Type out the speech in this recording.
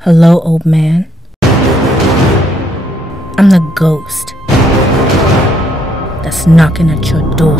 Hello, old man. I'm the ghost that's knocking at your door.